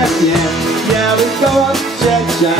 nie Biały kołak trzecia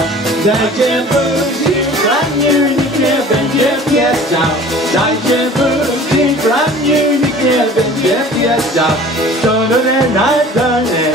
Dajcie buzi, braniu nikt nie będzie wjeżdżał Dajcie buzi, braniu nikt nie będzie wjeżdżał To nure na dole,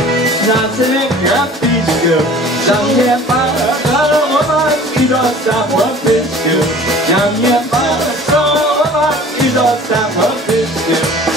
na synek na piczku Za mnie parować i dostał po pyczku Za mnie parować i dostał po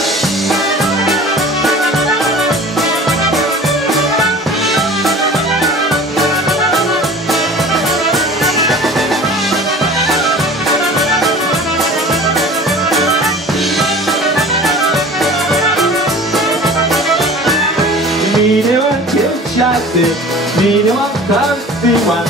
Видела девчаты, видела танцева,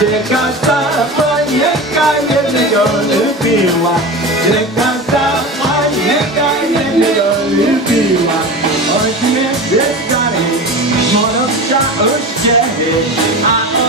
Девка с тобой я, любила, Девка с тобой я, любила, Ой, тебе без горы, Молодца уж а